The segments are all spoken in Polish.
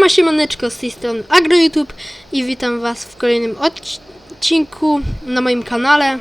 Siema, siemaneczko, z tej strony AgroYouTube i witam Was w kolejnym odcinku na moim kanale.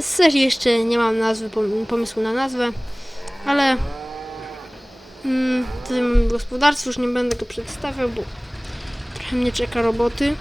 Serii jeszcze nie mam nazwy, pom- pomysłu na nazwę, ale mm, tutaj mam gospodarstwo, już nie będę go przedstawiał, bo trochę mnie czeka roboty.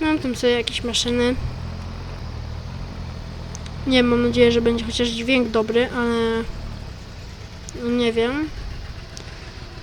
Mam tam sobie jakieś maszyny. Nie mam nadzieję, że będzie chociaż dźwięk dobry, ale no nie wiem.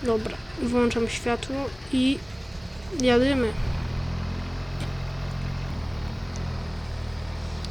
Dobra, włączam światło i jadymy.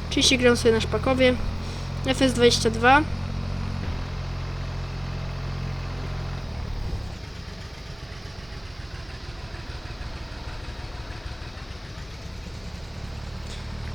Oczywiście gram sobie na szpakowie. FS22.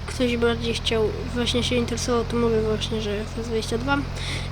Ktoś bardziej chciał, właśnie się interesował, to mówię właśnie, że FS22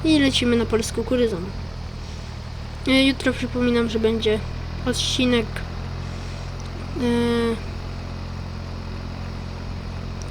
i lecimy na kukurydzą. E, Jutro przypominam, że będzie odcinek. e,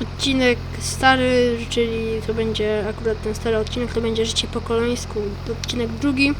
odcinek stary, czyli to będzie akurat ten stary odcinek, to będzie życie po kolońsku. Odcinek drugi.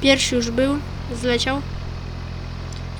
Pierwszy już był, zleciał.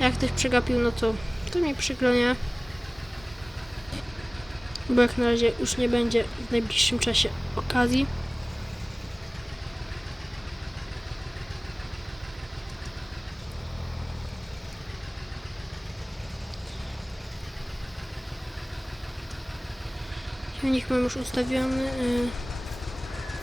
Jak ktoś przegapił, no to to mi przykro, nie? Bo jak na razie już nie będzie w najbliższym czasie okazji. Silnik mam już ustawiony. y,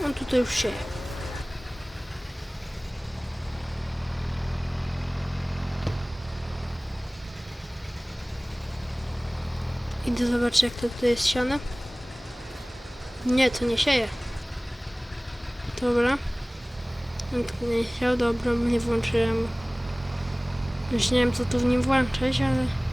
On tutaj już się. Idę zobaczyć jak to tutaj jest siane. Nie, to nie sieje. Dobra. On tu nie siał, dobra, nie włączyłem. Już nie wiem co tu w nim włączać, ale...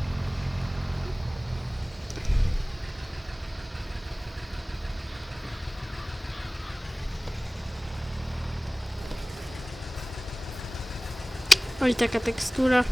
Oj, taka tekstura.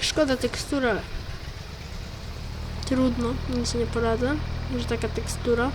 Szkoda tekstura, trudno, nic nie poradzę, że taka tekstura.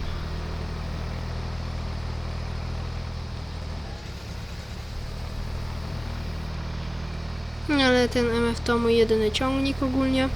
No, Ale ten MF to mój jedyny ciągnik ogólnie.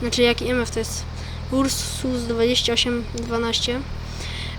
Znaczy jaki MF to jest Ursus 2812.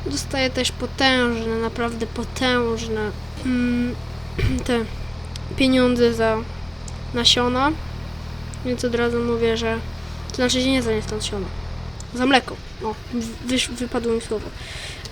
Dostaję też potężne, naprawdę potężne mm, te pieniądze za nasiona. Więc od razu mówię, że to znaczy że nie za niestąd Za mleko. O, wypadło mi słowo.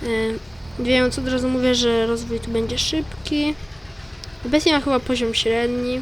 Yy, więc od razu mówię, że rozwój tu będzie szybki. Obecnie ma chyba poziom średni.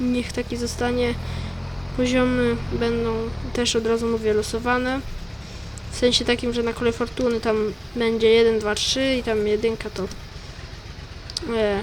Niech taki zostanie. Poziomy będą też od razu mówię losowane. W sensie takim, że na kole fortuny tam będzie 1, 2, 3 i tam jedynka to e,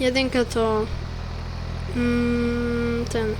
jedynka to mm, ten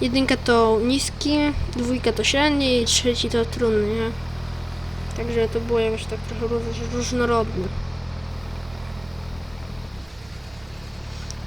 jedynka to niski, dwójka to średni i trzeci to trudny, nie? Także to było jakoś tak trochę róż- różnorodne.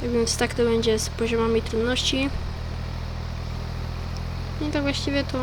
Tak więc tak to będzie z poziomami trudności. I tak właściwie to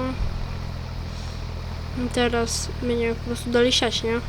teraz będzie po prostu dalej siać, nie?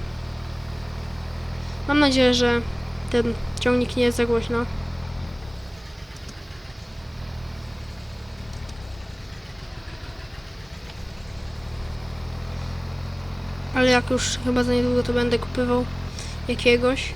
Mam nadzieję, że ten ciągnik nie jest za głośno. Ale jak już chyba za niedługo to będę kupywał jakiegoś.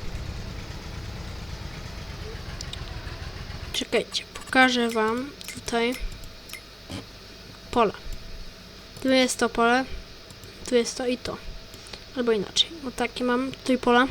Czekajcie, pokażę wam tutaj pole. Tu jest to pole, tu jest to i to. Albo inaczej. O takie mam tutaj pola.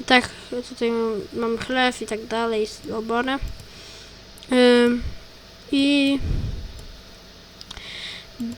I tak tutaj mam, mam chlew i tak dalej, oborę. I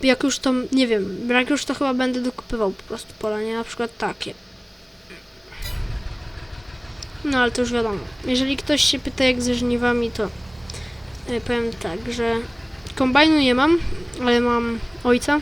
jak już to, nie wiem, jak już to chyba będę dokupywał po prostu pola, nie? Na przykład takie. No ale to już wiadomo. Jeżeli ktoś się pyta jak ze żniwami, to y, powiem tak, że kombajnu nie mam, ale mam ojca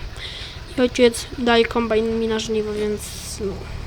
i ojciec daje kombajn mi na żniwo, więc no.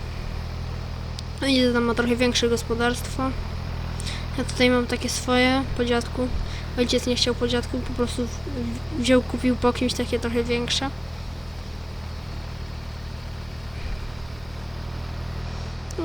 Tam ma trochę większe gospodarstwo. Ja tutaj mam takie swoje po dziadku. Ojciec nie chciał po dziadku, po prostu wziął, kupił po kimś takie trochę większe.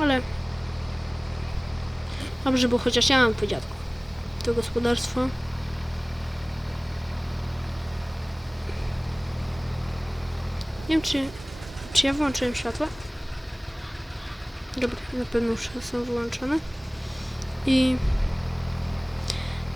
Ale dobrze, bo chociaż ja mam po dziadku to gospodarstwo. Nie wiem, czy, czy ja wyłączyłem światła. Dobra, na pewno już są wyłączone. I,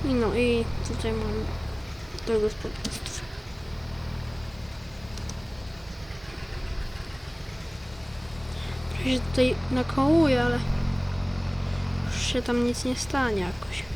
I no, i tutaj mam to gospodarstwo. Trochę się tutaj nakołuje, ale już się tam nic nie stanie jakoś.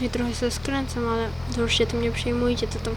I trochę się skręcam, ale to już się tym nie przejmujcie, to tam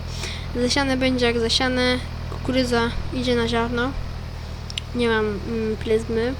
zasiane będzie jak zasiane, kukurydza idzie na ziarno, nie mam mm, plizmy,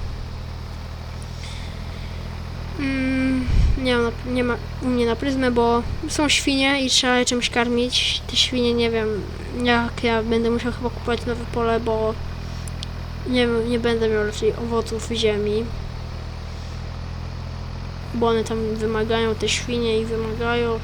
mm, nie, mam nie ma u mnie na pryzmę, bo są świnie i trzeba je czymś karmić, te świnie nie wiem jak ja będę musiał chyba kupować nowe pole, bo nie, nie będę miał raczej owoców ziemi, bo one tam wymagają, te świnie i wymagają.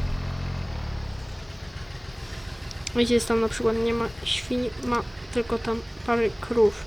Wiecie, jest tam na przykład nie ma świń, ma tylko tam parę krów.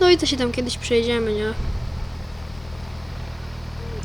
No i to się tam kiedyś przejdziemy, nie?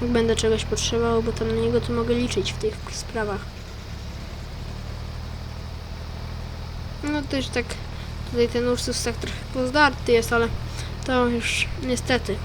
Jak będę czegoś potrzebował, bo tam na niego to mogę liczyć w tych sprawach. No też tak Tutaj ten Ursus tak trochę pozdarty jest, ale to już niestety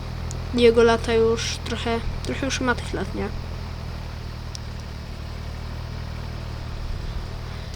jego lata już trochę, trochę już ma tych lat, nie?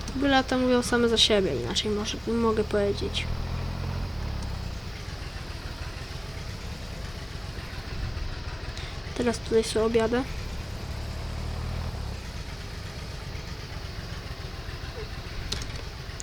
Jakby lata mówią same za siebie, inaczej może mogę powiedzieć. Teraz tutaj sobie obiadę.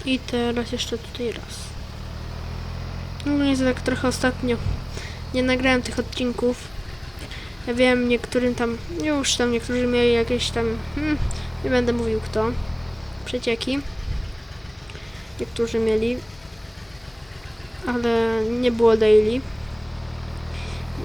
I teraz jeszcze tutaj raz. Ogólnie to tak trochę ostatnio nie nagrałem tych odcinków. Ja wiem, niektórym tam, już tam niektórzy mieli jakieś tam, hmm, nie będę mówił kto, przecieki. Niektórzy mieli, ale nie było daily.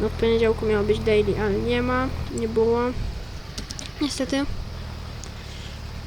No w poniedziałku miało być daily, ale nie ma, nie było. Niestety.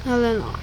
Ale no.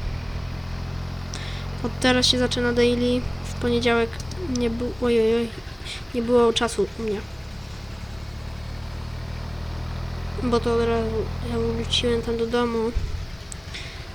Od teraz się zaczyna daily. W poniedziałek nie było, ojej, nie było czasu u mnie. Bo to od razu ja wróciłem tam do domu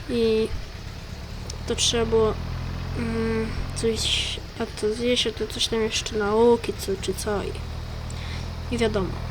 i to trzeba było mm, coś, a to zjeść, a to coś tam jeszcze nauki, co, czy co i, i wiadomo.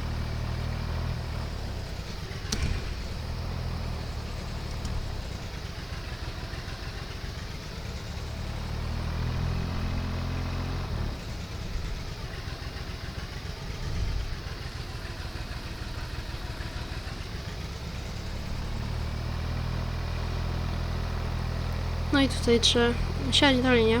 I tutaj trzeba siać dalej, nie?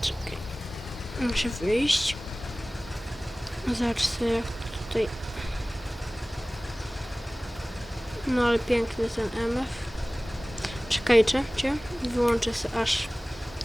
Czekaj. Muszę wyjść. Zobacz jak tutaj. No ale piękny ten MF. Czekajcie, cię. Wyłączę sobie aż.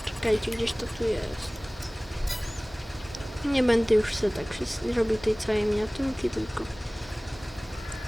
Czekajcie, gdzieś to tu jest. Nie będę już sobie tak robił tej całej miniaturki, tylko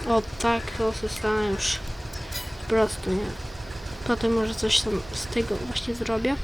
o tak to zostanę już po prostu, nie? Potem może coś tam z tego właśnie zrobię.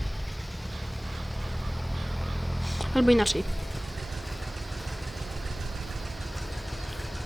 Albo inaczej.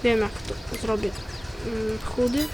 Wiem jak to zrobię. Mm, chudy.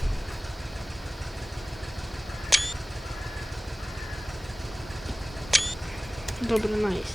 Dobra, nice.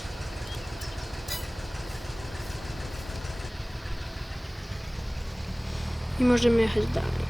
I możemy jechać dalej.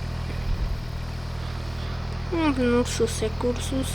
No, jak Ursus.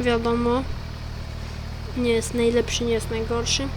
Wiadomo. Nie jest najlepszy, nie jest najgorszy.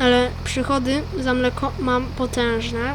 Ale przychody za mleko mam potężne.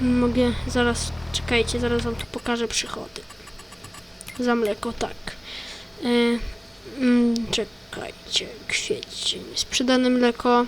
Mogę zaraz, czekajcie, zaraz wam tu pokażę przychody. Za mleko, tak. Yy, mm, czekajcie, kwiecień. Sprzedane mleko.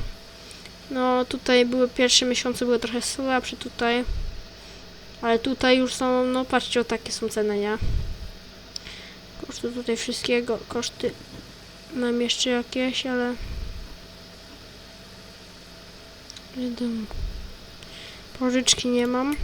No tutaj były pierwsze miesiące, były trochę słabsze tutaj. Ale tutaj już są, no patrzcie, o takie są ceny, nie? kosztu tutaj wszystkiego. Koszty mam jeszcze jakieś, ale... Wiadomo. Pożyczki nie mam.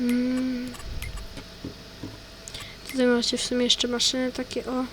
Mm. Tutaj macie w sumie jeszcze maszyny takie o.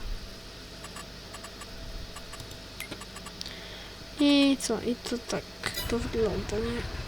I co? I to tak to wygląda, nie?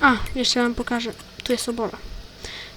A, jeszcze wam pokażę. Tu jest obola.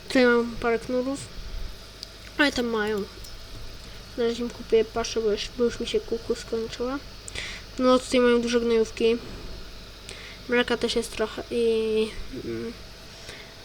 Tutaj mam parę knurów. Ale tam mają. Na razie kupię paszę, bo już, bo już mi się kuku skończyła. No tutaj mają dużo gnojówki. Mleka też jest trochę i... mm,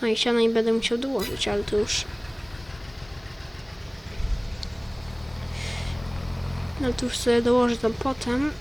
No i siana i będę musiał dołożyć, ale to już... No to już sobie dołożę tam potem.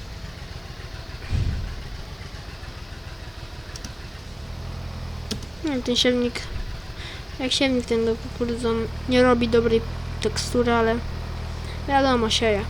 No, ten siewnik, jak siewnik ten do kukurydzy, nie robi dobrej tekstury, ale wiadomo, sieje.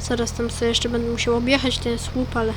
Zaraz tam sobie jeszcze będę musiał objechać ten słup, ale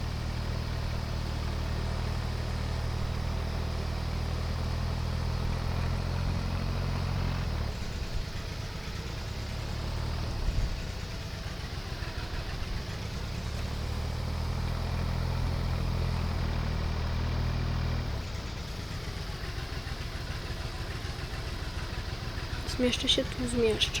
zmieszczę się tu, zmieszczę.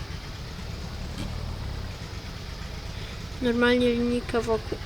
Normalnie linijka wokół.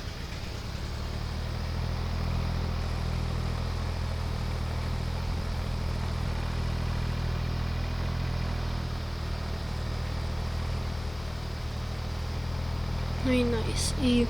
No i nice. I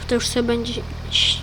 tutaj już sobie będzie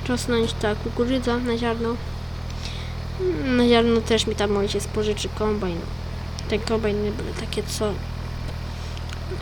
rosnąć ta kukurydza na ziarno. Na ziarno też mi tam ojciec pożyczy kombajn. Te kombajny były takie co...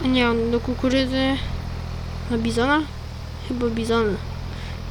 A nie, on do kukurydzy... Na bizona? Chyba bizona.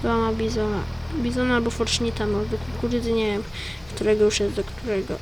Chyba ma bizona. Bizona albo forcznita, no do kukurydzy nie wiem, którego już jest do którego.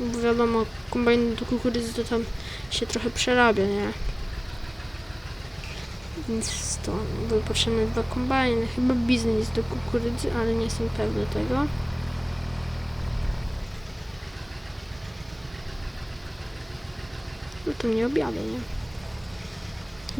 Bo wiadomo, kombajn do kukurydzy to tam się trochę przerabia, nie? Więc to były potrzebne dwa kombajny. Chyba biznes do kukurydzy, ale nie jestem pewny tego. Mnie objadę, nie?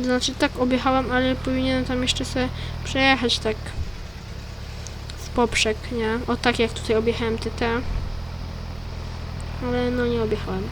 Znaczy tak objechałam, ale powinienem tam jeszcze sobie przejechać tak w poprzek, nie? O tak jak tutaj objechałem TT. Ale no nie objechałem.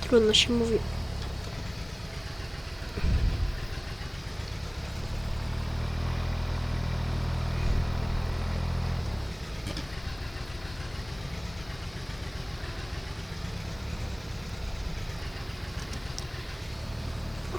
Trudno się mówi.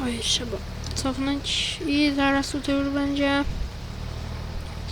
Oj, trzeba cofnąć i zaraz tutaj już będzie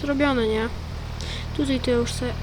zrobione, nie? Tutaj to już se...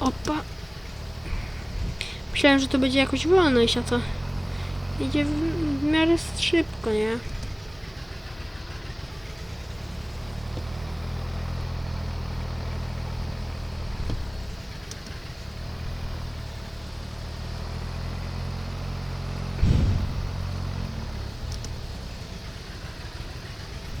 Opa! Myślałem, że to będzie jakoś wolno iść, a to idzie w, w miarę szybko, nie?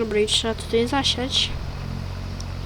Dobra, i trzeba tutaj zasiać.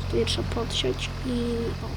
Tutaj trzeba podsiać i o.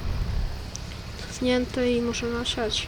Cofnięte i muszę nasiać.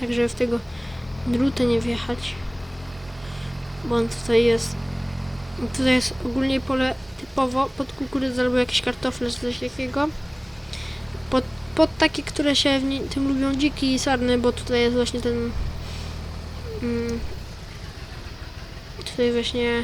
Tak, żeby w tego druta nie wjechać. Bo on tutaj jest. Tutaj jest ogólnie pole typowo pod kukurydzę albo jakieś kartofle czy coś takiego. Pod, pod takie, które się w nie, tym lubią dziki i sarny, bo tutaj jest właśnie ten mm, tutaj właśnie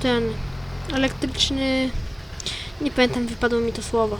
ten elektryczny nie pamiętam, wypadło mi to słowo.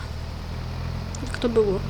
Jak to było?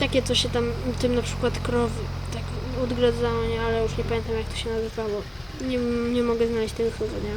Takie co się tam tym na przykład krowy tak odgradzało, nie? Ale już nie pamiętam jak to się nazywało. Nie, nie mogę znaleźć tego słowa, nie?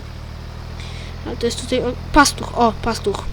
Ale to jest tutaj o, pastuch, o, pastuch.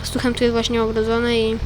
Pastuchem tu jest właśnie ogrodzony i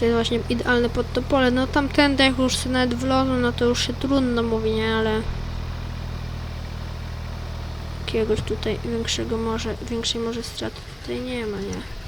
To jest właśnie idealne pod to pole. No tamtędy jak już sobie nawet wlazł, no to już się trudno mówi, nie? Ale jakiegoś tutaj większego może, większej może straty tutaj nie ma, nie?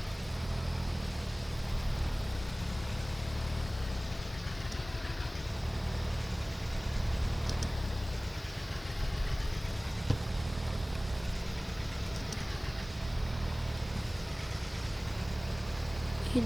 I.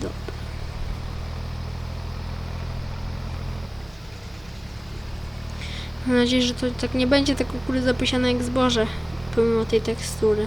Mam nadzieję, że to tak nie będzie tak kukurydza posiana jak zboże, pomimo tej tekstury.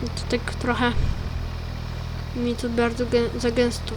To tak trochę mi to bardzo za gęsto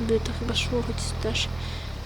by to chyba szło, choć też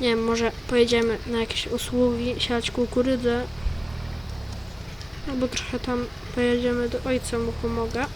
nie wiem, może pojedziemy na jakieś usługi, siać kukurydzę albo trochę tam pojedziemy do ojca, mu pomogę.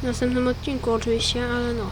W następnym odcinku oczywiście, ale no.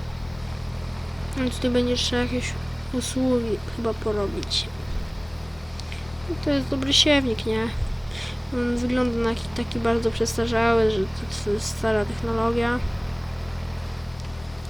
Więc tutaj będzie trzeba jakieś usługi chyba porobić. No to jest dobry siewnik, nie? On wygląda na taki, bardzo przestarzały, że to jest stara technologia.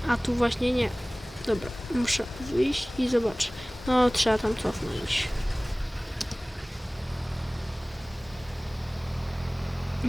A tu właśnie nie. Dobra, muszę wyjść i zobaczyć. No, trzeba tam cofnąć.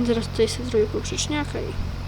Zaraz tutaj sobie zrobię poprzeczniaka i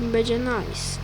będzie nice.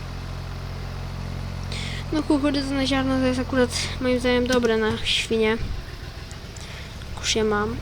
No kukurydza na ziarno to jest akurat moim zdaniem dobre na świnie. Już je mam.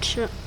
Trzeba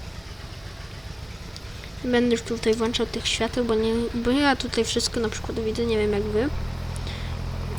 Będę już tutaj włączał tych świateł, bo, nie, bo ja tutaj wszystko na przykład widzę, nie wiem jak wy.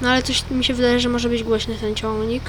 No ale coś mi się wydaje, że może być głośny ten ciągnik.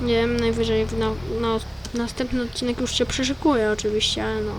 Nie wiem, najwyżej na, na, następny odcinek już się przyszykuję oczywiście, ale no.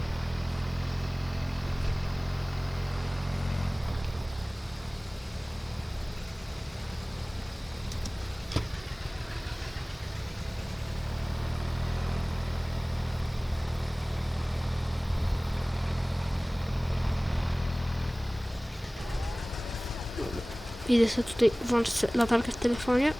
Idę sobie tutaj sobie latarkę w telefonie.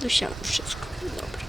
Dosiadam wszystko. Dobra.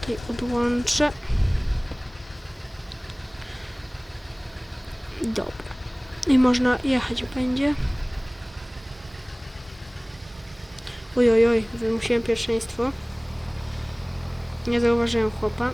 Tutaj odłączę. Dobra. I można jechać będzie. Oj, oj, oj, wymusiłem pierwszeństwo. Nie zauważyłem chłopa.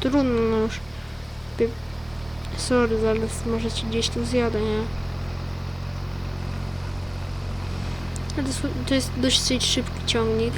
Trudno no już. Sorry, zaraz może ci gdzieś tu zjadę, nie? To, jest- dość szybki ciągnik.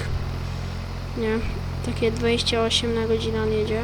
Nie, takie 28 na godzinę on jedzie.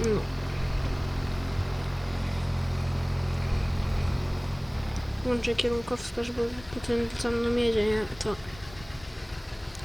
No. Łączę kierunkowskaz, bo potem za mną jedzie, nie? To...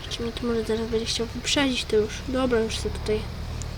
Jeszcze mnie tu może zaraz będzie chciał wyprzedzić, to już. Dobra, już sobie tutaj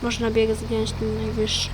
można bieg zdjąć ten najwyższy.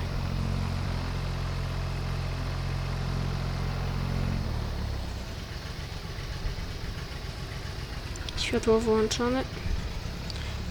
Światło włączone.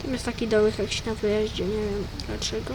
Tam jest taki dołek jakiś na wyjeździe, nie wiem dlaczego.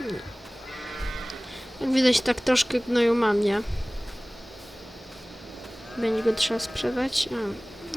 Nie. Jak widać tak troszkę gnoju mam, nie? Będzie go trzeba sprzedać. A,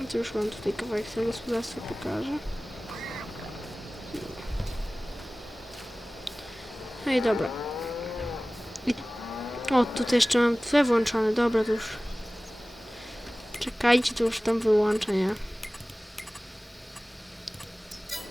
no to już wam tutaj kawałek tego gospodarstwa pokażę. No i dobra. O, tutaj jeszcze mam tyle włączone. Dobra, to już... Czekajcie, to już tam wyłączę, nie?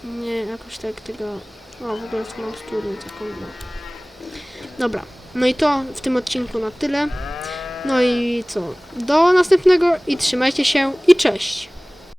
Nie, jakoś tak tego... O, w ogóle tu mam studię taką, no. Dobra, no i to w tym odcinku na tyle. No i co? Do następnego i trzymajcie się i cześć!